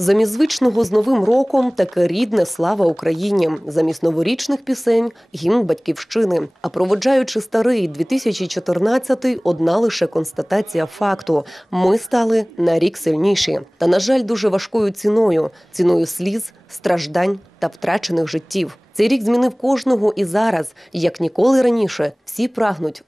Замість звичного з Новим роком таке рідне слава Україні. Замість новорічних пісень гімн батьківщини. А проводжаючи старий 2014 одна лише констатація факту: ми стали на рік сильніші. Та на жаль, дуже важкою ціною ціною сліз, страждань та втрачених життів. Цей рік змінив кожного і зараз, як ніколи раніше, всі прагнуть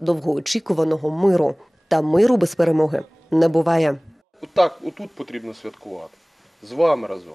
довгоочікуваного миру. Та миру без перемоги не буває. Отак, отут потрібно святкувати. З вами разом.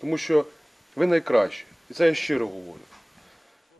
Тому що ви найкращі. І це я щиро говорю.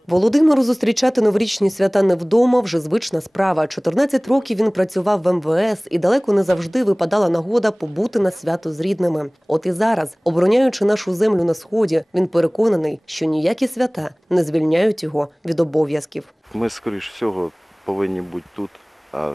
Володимиру зустрічати новорічні свята не вдома вже звична справа. 14 років він працював в МВС і далеко не завжди випадала нагода побути на свято з рідними. От і зараз, обороняючи нашу землю на сході, він переконаний, що ніякі свята не звільняють його від обов'язків. Ми, скоріш всього, повинні бути тут, а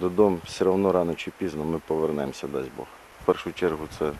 додому все одно рано чи пізно ми повернемося, дасть Бог. Першу чергу це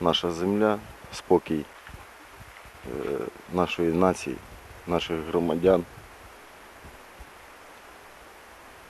наша земля, спокій е, нашої нації, наших громадян.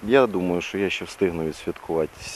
Я думаю, що я ще встигну відсвяткувати з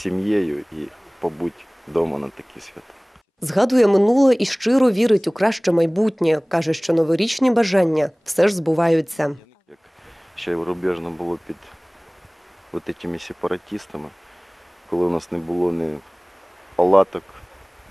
сім'єю і побути вдома на такі свята. Згадує минуле і щиро вірить у краще майбутнє. каже, що новорічні бажання все ж збуваються. як ще рубежно було під от этими сепаратистами, коли у нас не було ні палаток,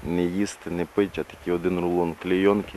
не їсти, не пити, а такий один рулон клейонки.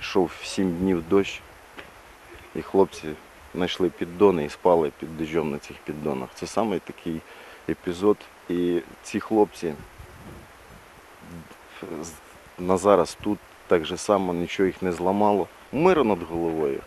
Йшов сім днів дощ, і хлопці знайшли піддони і спали під дощом на цих піддонах. Це саме такий епізод. І ці хлопці на зараз тут так же само нічого їх не зламало. Миру над головою.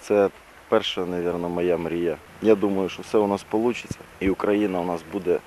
Це перша, мабуть, моя мрія. Я думаю, що все у нас вийде, і Україна у нас буде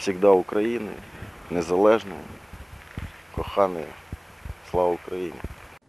завжди Україною, незалежною, коханою. Слава Україні!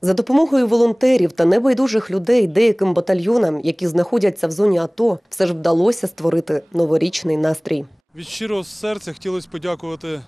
За допомогою волонтерів та небайдужих людей деяким батальйонам, які знаходяться в зоні АТО, все ж вдалося створити новорічний настрій. Від щирого серця хотілося подякувати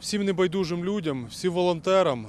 всім небайдужим людям, всім волонтерам,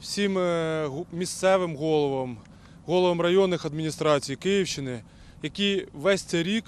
всім е, місцевим головам, головам районних адміністрацій Київщини, які весь цей рік,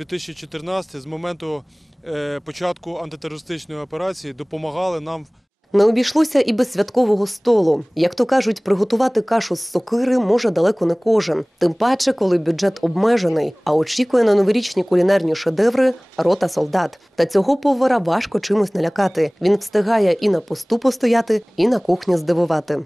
2014, з моменту е, початку антитерористичної операції, допомагали нам Не обійшлося і без святкового столу. Як то кажуть, приготувати кашу з сокири може далеко не кожен. Тим паче, коли бюджет обмежений, а очікує на новорічні кулінарні шедеври рота солдат. Та цього повара важко чимось налякати. Він встигає і на посту постояти, і на кухні здивувати.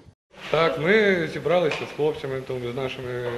Так, ми зібралися з хлопцями, з нашими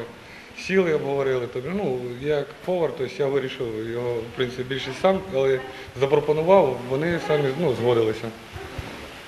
сіли обговорили. Тобто, ну, як повар, тобто я вирішив його, в принципі, більшість сам, але запропонував, вони самі ну, згодилися.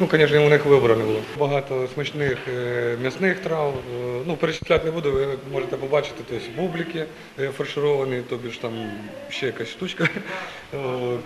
Ну, звісно, у них вибору не було. Багато смачних е, м'ясних трав. е, Ну, перечисляти не буду, ви можете побачити, тобто бублики е, фаршировані, тобі ж там ще якась штучка.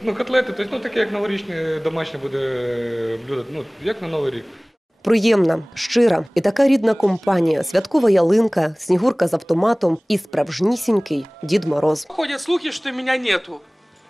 Ну, котлети, тобто, ну, таке, як новорічне домашнє буде блюдо, ну, як на Новий рік. Приємна, щира і така рідна компанія, святкова ялинка, снігурка з автоматом і справжнісінький Дід Мороз. Ходят слухи, что меня нету.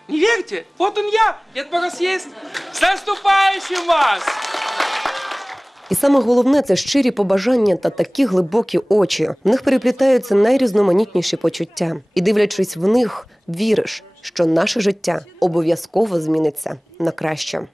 Не верьте, вот он я, Дед Мороз есть. С наступающим вас! І саме головне це щирі побажання та такі глибокі очі. В них переплітаються найрізноманітніші почуття. І дивлячись в них, віриш, що наше життя обов'язково зміниться на краще.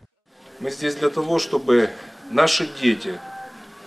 Ми здесь для того, чтобы наши дети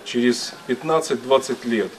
через 15-20 лет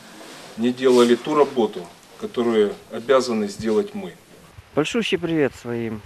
не делали ту работу, которую обязаны сделать мы. Большущий привет своим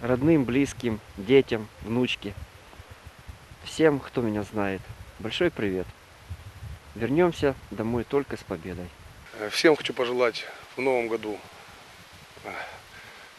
родным, близким, детям, внучке. Всем, кто меня знает. Большой привет. Вернемся домой только с победой. Всем хочу пожелать в новом году э,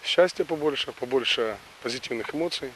счастья побольше, побольше позитивных эмоций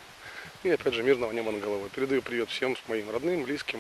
и опять же мирного неба над головой. Передаю привет всем моим родным, близким,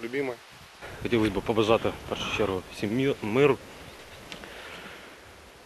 любимым. Хотілося б побажати в першу чергу всім миру,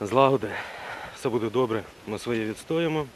злагоди. Все буде добре. Ми своє відстоїмо.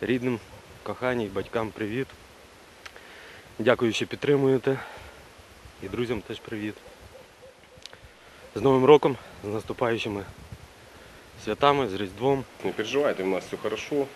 Рідним, коханій, батькам привіт. Дякую, що підтримуєте. І друзям теж привіт. З Новим роком, з наступаючими святами, з Різдвом. Не переживайте, у нас все хорошо.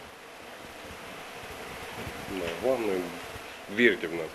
Да, главное, верьте в нас.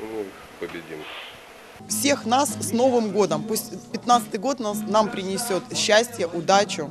Мы победим. всех нас с Новым годом. Пусть 15 год нас, нам принесет счастье, удачу,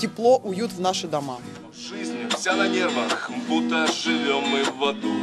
тепло, уют в наши дома. Жизнь вся на нервах, будто живем мы в аду.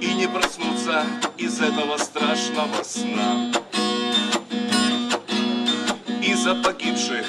И не проснуться из этого страшного сна. И за погибших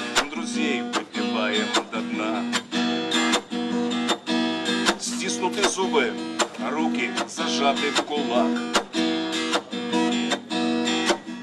зажаты в кулак.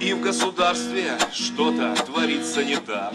И в государстве что-то творится не так.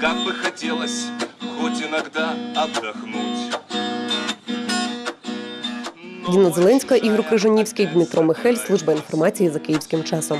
Как бы хотелось хоть иногда отдохнуть. Но Діна Зеленська, больше Ігор Крижанівський, опять Дмитро Михель, забирает служба інформації за київським часом.